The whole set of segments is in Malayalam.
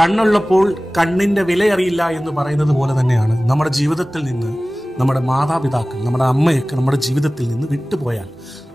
കണ്ണുള്ളപ്പോൾ കണ്ണിന്റെ വിലയറിയില്ല എന്ന് പറയുന്നത് പോലെ തന്നെയാണ് നമ്മുടെ ജീവിതത്തിൽ നിന്ന് നമ്മുടെ മാതാപിതാക്കൾ നമ്മുടെ അമ്മയൊക്കെ നമ്മുടെ ജീവിതത്തിൽ നിന്ന് വിട്ടുപോയാൽ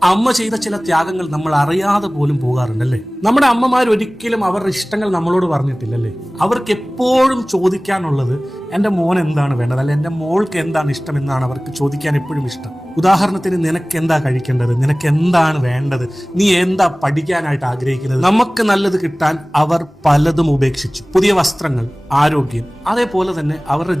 അമ്മ ചെയ്ത ചില ത്യാഗങ്ങൾ നമ്മൾ അറിയാതെ പോലും പോകാറുണ്ടല്ലേ? നമ്മുടെ അമ്മമാർ ഒരിക്കലും അവരുടെ ഇഷ്ടങ്ങൾ നമ്മളോട് പറഞ്ഞിട്ടില്ലല്ലേ? അവർക്ക് എപ്പോഴും ചോദിക്കാനുള്ളത് എന്റെ മോൻ എന്താണ് വേണ്ടത്? അല്ലെ എന്റെ മോൾക്ക് എന്താണ് ഇഷ്ടം? എന്നാണ് അവർക്ക് ചോദിക്കാൻ എപ്പോഴും ഇഷ്ടം. ഉദാഹരണത്തിന് നിനക്ക് എന്താ കഴിക്കേണ്ടത്? നിനക്ക് എന്താണ് വേണ്ടത്? നീ എന്താ പഠിക്കാനായിട്ട് ആഗ്രഹിക്കുന്നത്? നമുക്ക് നല്ലത് കിട്ടാൻ അവർ പലതും ഉപേക്ഷിച്ചു. പുതിയ വസ്ത്രങ്ങൾ ആരോഗ്യം അതേപോലെ തന്നെ അവരുടെ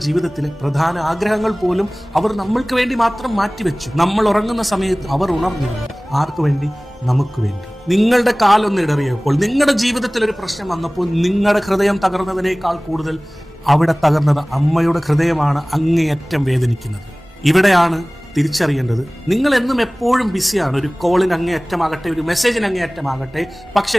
ജീവിതത്തിലെ പ്രധാന ആഗ്രഹങ്ങൾ പോലും അവർ നമ്മൾക്ക് വേണ്ടി മാത്രം മാറ്റിവെച്ചു. നമ്മൾ ഉറങ്ങുന്ന സമയത്ത് അവർ ഉണർന്നിരുന്നു. ആർക്ക് വേണ്ടി? നമുക്ക് വേണ്ടി. നിങ്ങളുടെ കാലൊന്ന് ഇടറിയപ്പോൾ നിങ്ങളുടെ ജീവിതത്തിൽ ഒരു പ്രശ്നം വന്നപ്പോൾ നിങ്ങളുടെ ഹൃദയം തകർന്നതിനേക്കാൾ കൂടുതൽ അവിടെ തകർന്നത് അമ്മയുടെ ഹൃദയമാണ് അങ്ങേയറ്റം വേദനിക്കുന്നത്. ഇവിടെയാണ് തിരിച്ചറിയേണ്ടത്. നിങ്ങൾ എന്നും എപ്പോഴും ബിസിയാണ്. ഒരു കോളിന് അങ്ങേയറ്റമാകട്ടെ ഒരു മെസ്സേജിന് അങ്ങേയറ്റമാകട്ടെ. പക്ഷെ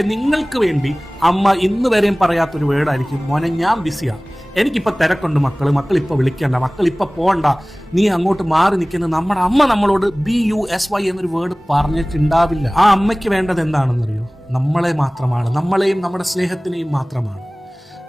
നിങ്ങൾക്ക് വേണ്ടി അമ്മ ഇന്ന് വരെയും പറയാത്തൊരു വേർഡായിരിക്കും മോനെ ഞാൻ ബിസിയാണ് എനിക്കിപ്പോൾ തിരക്കുണ്ട് മക്കൾ മക്കൾ ഇപ്പോൾ വിളിക്കണ്ട. മക്കൾ ഇപ്പോൾ പോകണ്ട നീ അങ്ങോട്ട് മാറി നിൽക്കുന്ന നമ്മുടെ അമ്മ നമ്മളോട് ബി യു എസ് വൈ എന്നൊരു വേർഡ് പറഞ്ഞിട്ടുണ്ടാവില്ല. ആ അമ്മയ്ക്ക് വേണ്ടത് എന്താണെന്നറിയോ? നമ്മളെ മാത്രമാണ്. നമ്മളെയും നമ്മുടെ സ്നേഹത്തിനെയും മാത്രമാണ്.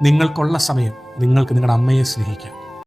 നിങ്ങൾക്കുള്ള സമയം നിങ്ങൾക്ക് നിങ്ങളുടെ അമ്മയെ സ്നേഹിക്കാം.